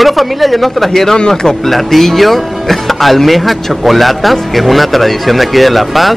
Bueno familia, ya nos trajeron nuestro platillo almeja chocolatas, que es una tradición de aquí de La Paz.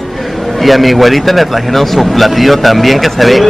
Y a mi güerita le trajeron su platillo también que se ve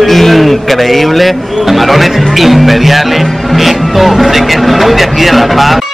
increíble. Camarones imperiales. Esto de que es de aquí de La Paz.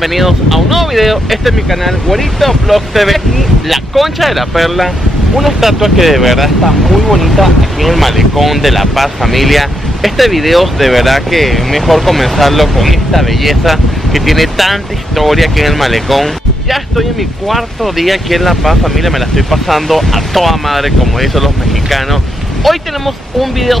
Bienvenidos a un nuevo video. Este es mi canal, Güerito Vlog TV Y la Concha de la Perla Una estatua que de verdad está muy bonita Aquí en el malecón de La Paz, familia. Este video de verdad que mejor comenzarlo con esta belleza Que tiene tanta historia aquí en el malecón. Ya estoy en mi cuarto día aquí en La Paz, familia, me la estoy pasando a toda madre, como dicen los mexicanos. Hoy tenemos un video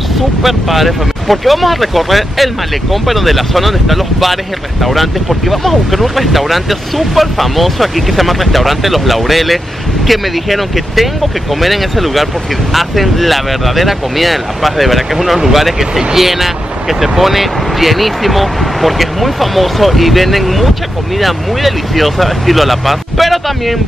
súper padre, familia, porque vamos a recorrer el malecón, pero de la zona donde están los bares y restaurantes, porque vamos a buscar un restaurante súper famoso aquí que se llama Restaurante Los Laureles, que me dijeron que tengo que comer en ese lugar porque hacen la verdadera comida de La Paz, de verdad que es uno de los lugares que se llena, que se pone llenísimo, porque es muy famoso y venden mucha comida muy deliciosa, estilo La Paz. Pero también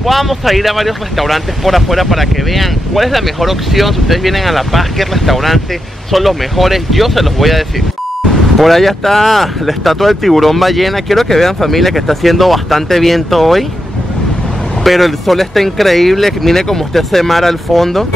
vamos a ir a varios restaurantes por afuera para que vean cuál es la mejor opción. Si ustedes vienen a La Paz, qué restaurantes son los mejores, yo se los voy a decir. Por allá está la estatua del tiburón ballena. Quiero que vean familia que está haciendo bastante viento hoy. Pero el sol está increíble. Mire cómo está ese mar al fondo.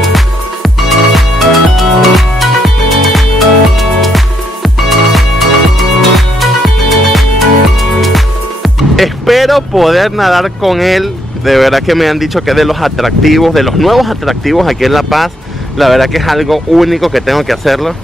Poder nadar con él. De verdad que me han dicho que es de los atractivos, de los nuevos atractivos aquí en La Paz. La verdad que es algo único que tengo que hacerlo.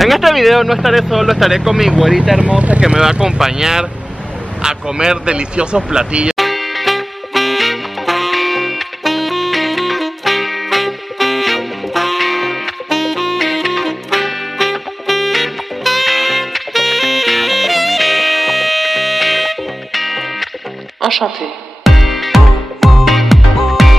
En este video no estaré solo, estaré con mi güerita hermosa que me va a acompañar a comer deliciosos platillos.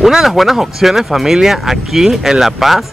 Una de las buenas opciones familia aquí en La Paz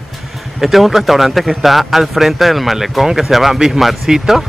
Este es un restaurante que está al frente del malecón que se llama Bismarcito.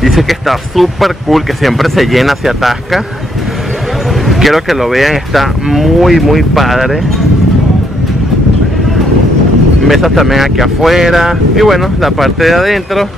Dice que está súper cool, que siempre se llena, se atasca. Quiero que lo vean, está muy muy padre. Mesas también aquí afuera. Y bueno, la parte de adentro.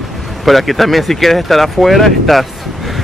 Pero aquí también si quieres estar afuera, estás.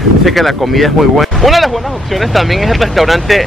Dice que la comida es muy buena Una de las buenas opciones también es el restaurante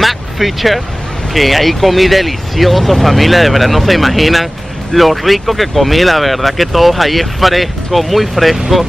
Mac Fisher que ahí comí delicioso familia, de verdad no se imaginan lo rico que comí, la verdad que todos ahí es fresco, muy fresco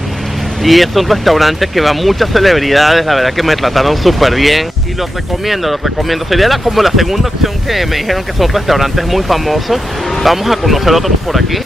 y es un restaurante que va muchas celebridades, la verdad que me trataron súper bien y los recomiendo, los recomiendo, sería la, como la segunda opción que me dijeron que son restaurantes muy famosos, vamos a conocer otros por aquí.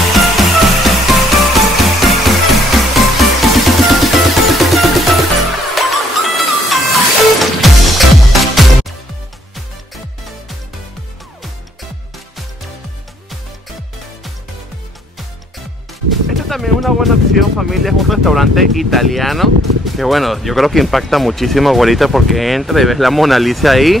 También una buena opción familia, es un restaurante italiano que bueno, yo creo que impacta muchísimo abuelita porque entra y ves la Mona Lisa ahí,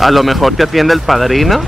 a lo mejor te atiende el padrino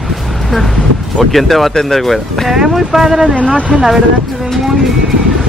o quién te va a atender güera. Se ve muy padre de noche, la verdad, se ve muy,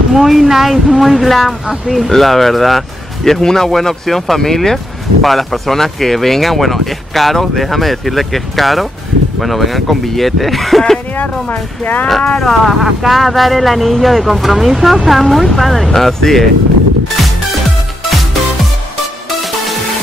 muy nice, muy glam, así. La verdad, y es una buena opción familia para las personas que vengan, bueno, es caro, déjame decirle que es caro, bueno, vengan con billetes. Para venir a romancear o a- acá a dar el anillo de compromiso, está muy padre. Así es.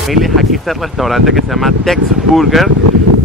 Familias, aquí está el restaurante que se llama Tex Burger.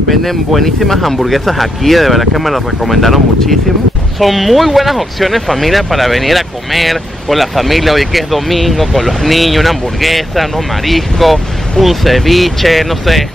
Venden buenísimas hamburguesas aquí, de verdad que me lo recomendaron muchísimo. Son muy buenas opciones familia para venir a comer con la familia hoy que es domingo, con los niños, una hamburguesa, unos mariscos, un ceviche, no sé,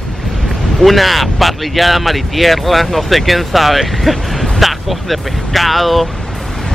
una parrillada maritierra, no sé quién sabe, tacos de pescado,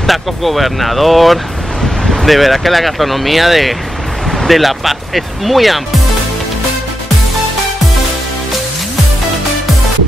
tacos gobernador. De verdad que la gastronomía de, de La Paz es muy amplia.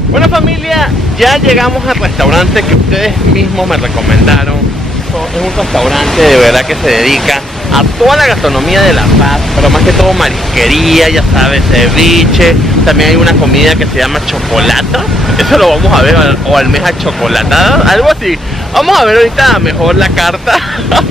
Bueno familia, ya llegamos al restaurante que ustedes mismos me recomendaron. Es un restaurante de verdad que se dedica a toda la gastronomía de La Paz, pero más que todo marisquería, ya sabes, ceviche, también hay una comida que se llama chocolata, eso lo vamos a ver, o almeja chocolatada, algo así. Vamos a ver ahorita mejor la carta,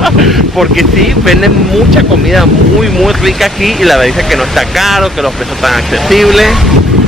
porque sí, venden mucha comida muy, muy rica aquí y la verdad dice que no está caro, que los precios están accesibles.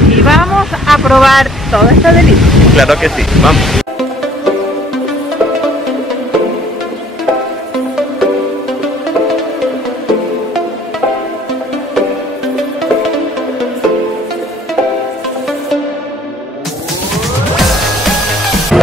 Y vamos a probar toda esta delicia. Claro que sí, vamos.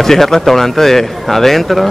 Así es el restaurante de adentro.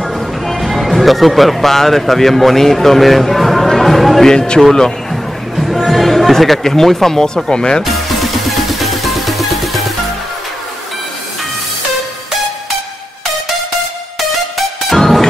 Está súper padre, está bien bonito, miren. Bien chulo. Dice que aquí es muy famoso comer.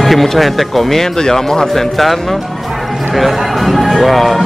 Aquí mucha gente comiendo, ya vamos a sentarnos. Wow.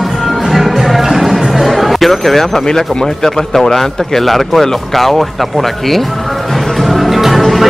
Quiero que vean familia cómo es este restaurante, que el arco de los cabos está por aquí.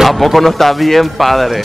¿A poco no está bien padre?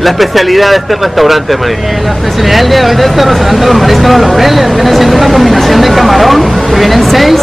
La especialidad de este restaurante, María. Eh, la especialidad del día de hoy de este restaurante Los Mariscos Los Laureles viene siendo una combinación de camarón, que vienen seis,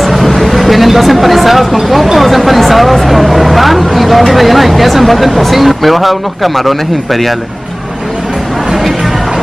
vienen dos empanizados con coco, dos empanizados con pan y dos rellenos de queso envuelto en tocino. Me vas a dar unos camarones imperiales.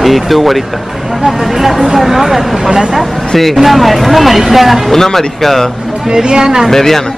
¿Y tú, güerita? Vamos a pedir las esas, ¿no? Las chocolatas. Sí. Una, mar- una mariscada Una mariscada. mediana. mediana.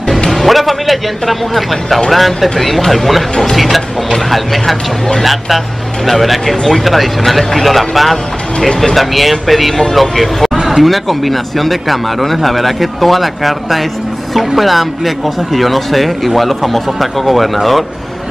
Bueno familia, ya entramos al restaurante, pedimos algunas cositas como las almejas chocolatas, la verdad que es muy tradicional estilo La Paz. Este también pedimos lo que fue y una combinación de camarones, la verdad que toda la carta es súper amplia, hay cosas que yo no sé, igual los famosos tacos gobernador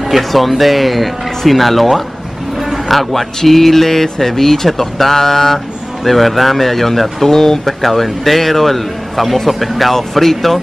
que son de Sinaloa, aguachile, ceviche, tostada, de verdad, medallón de atún, pescado entero, el famoso pescado frito,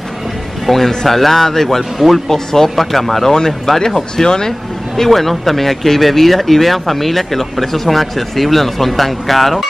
con ensalada, igual pulpo, sopa, camarones, varias opciones. Y bueno, también aquí hay bebidas y vean familia que los precios son accesibles, no son tan caros.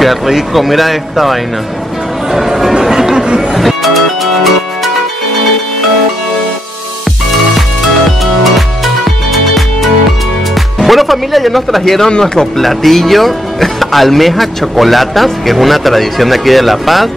Qué rico, mira esta vaina. Bueno familia, ya nos trajeron nuestro platillo almeja chocolatas, que es una tradición de aquí de La Paz.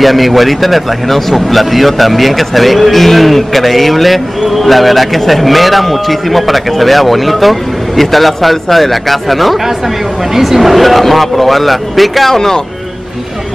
Y a mi güerita le trajeron su platillo también que se ve increíble. La verdad que se esmera muchísimo para que se vea bonito. Y está la salsa de la casa, ¿no? Casa, amigo, buenísimo. Vamos a probarla. ¿Pica o no?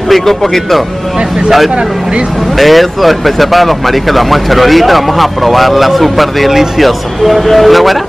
Pica un poquito. Especial para los mariscos. Eso, especial para los mariscos, lo vamos a echar ahorita, vamos a probarla súper deliciosa. ¿Una buena?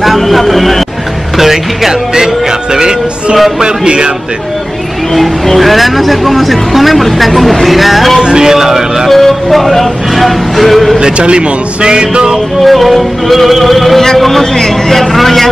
Vamos a probar. Se ve gigantesca, se ve súper gigante. La verdad no sé cómo se comen porque están como pegadas. Sí, la verdad. Le echas limoncito. Mira cómo se enrolla.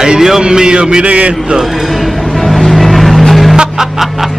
Ay, Dios mío, miren esto.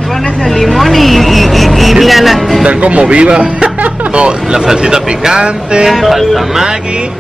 Pones el limón y, y, y, y mírala. Están como vivas. No, la salsita picante, salsa Maggi.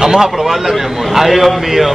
Vamos a probarla, mi amor. Ay, Dios mío.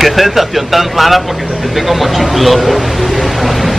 Qué sensación tan rara porque se siente como chicloso.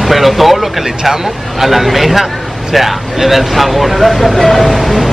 Pero todo lo que le echamos a la almeja, o sea, le da el sabor.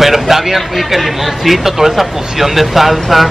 Pero está bien rica el limoncito, toda esa fusión de salsa.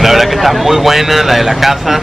La verdad que está muy buena, la de la casa.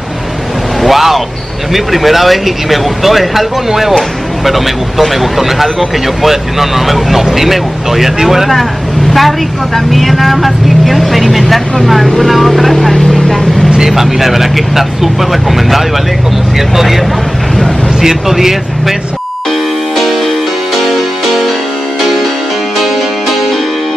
Wow, es mi primera vez y, y me gustó, es algo nuevo, pero me gustó, me gustó, no es algo que yo puedo decir, no, no, no, me, no sí me gustó. ¿Y a ti, güera? Está, está rico también, nada más que quiero experimentar con alguna otra salsita. Sí, familia, de verdad que está súper recomendado y vale como 110, 110 pesos.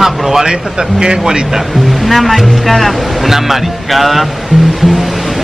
Vamos a probar esta, ¿qué es, güerita? Una mariscada Una mariscada.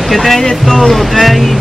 que trae de todo, trae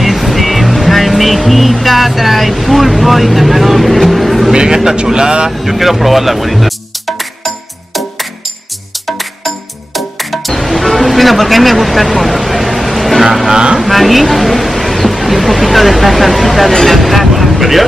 este almejita, trae pulpo y camarón. Miren esta chulada, yo quiero probarla, güerita. Bueno, porque a mí me gusta con Ajá. Maggi y un poquito de esta salsita de la casa. ¿Imperial?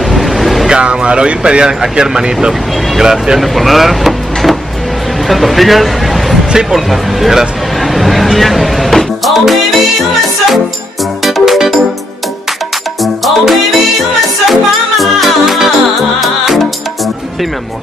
Camarón imperial, aquí hermanito. Gracias, no por nada. ¿Están tortillas? Sí, por favor. Gracias. Sí, mi amor.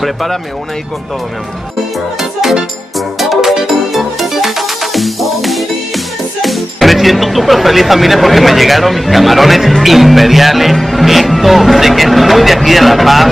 Prepárame una ahí con todo, mi amor. Siento súper feliz familia porque me llegaron mis camarones imperiales. Esto sé que es muy de aquí de La Paz.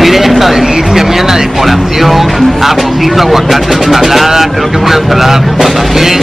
Miren esta delicia, miren la decoración, arrocito, aguacate, ensalada, creo que es una ensalada rusa también.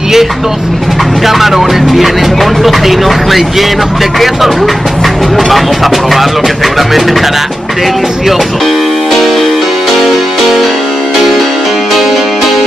Y estos camarones vienen con tocinos rellenos de queso. Vamos a probarlo que seguramente estará delicioso.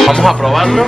Vamos a probarlo.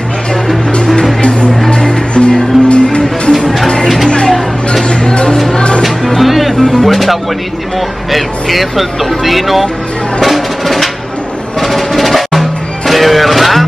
Está buenísimo el queso, el tocino. De verdad,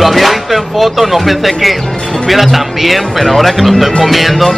lo había visto en foto, no pensé que supiera tan bien, pero ahora que lo estoy comiendo,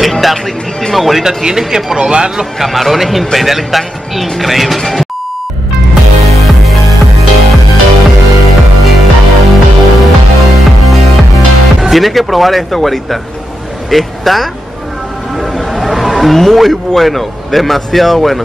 está riquísimo, abuelita. Tienes que probar los camarones imperiales, están increíbles. Tienes que probar esto, güerita. Está muy bueno, demasiado bueno.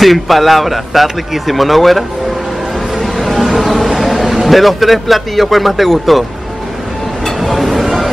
Sin palabras, está riquísimo, ¿no, güera? De los tres platillos, ¿cuál más te gustó?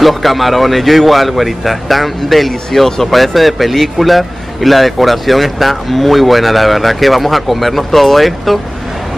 Los camarones, yo igual, güerita, están deliciosos, parece de película y la decoración está muy buena, la verdad que vamos a comernos todo esto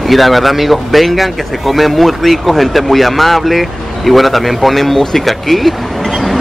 y la verdad amigos, vengan que se come muy rico, gente muy amable y bueno, también ponen música aquí,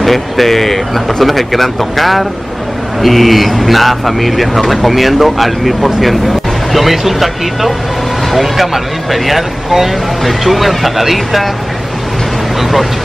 este, las personas que quieran tocar y nada familia, los recomiendo al mil por ciento. Yo me hice un taquito un camarón imperial con lechuga, ensaladita, un roche.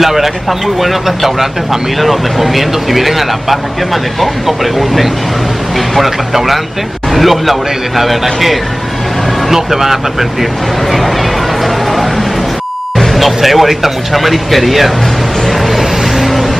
La verdad que está muy bueno el restaurante familia, los recomiendo. Si vienen a La Paz, aquí en Malecón, pregunten por el restaurante. Los Laureles, la verdad que no se van a arrepentir. No sé, ahorita mucha marisquería.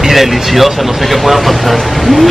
Y deliciosa, no sé qué pueda pasar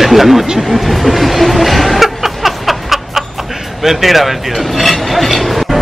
esta noche. mentira, mentira.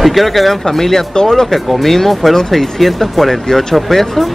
Y quiero que vean familia, todo lo que comimos fueron 648 pesos.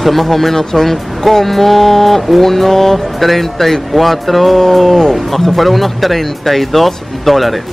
Eso más o menos son como unos 34, o sea, fueron unos 32 dólares.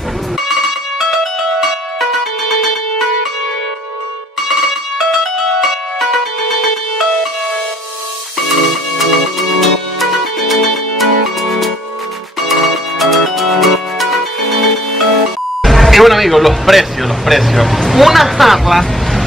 Y bueno amigos, los precios, los precios. Una jarra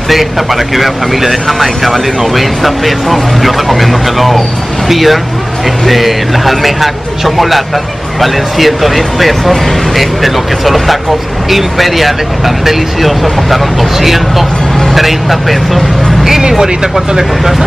de esta para que vean familia de Jamaica vale 90 pesos. Yo recomiendo que lo pidan. Este, las almejas chocolatas valen 110 pesos. Este, lo que son los tacos imperiales que están deliciosos costaron 230 pesos. Y mi güerita, ¿cuánto le costó? esa?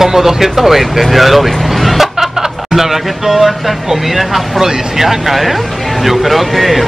Como 220, ya lo vi. La verdad que toda esta comida es afrodisíaca, ¿eh? Yo creo que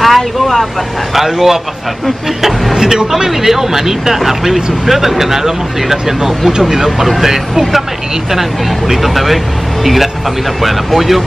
Algo va a pasar. algo va a pasar. si te gustó mi video, manita arriba y suscríbete al canal. Vamos a seguir haciendo muchos videos para ustedes. Búscame en Instagram como Burrito TV. Y gracias familia por el apoyo.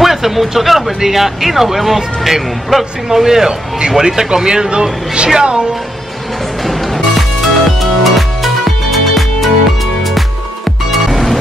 Cuídense mucho, que los bendiga y nos vemos en un próximo video. Igualita comiendo. Chao.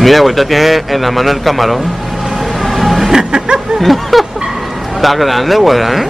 Mira, ahorita tiene en la mano el camarón. Está grande, ¿eh?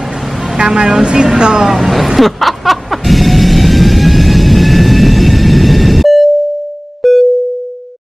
Camaroncito.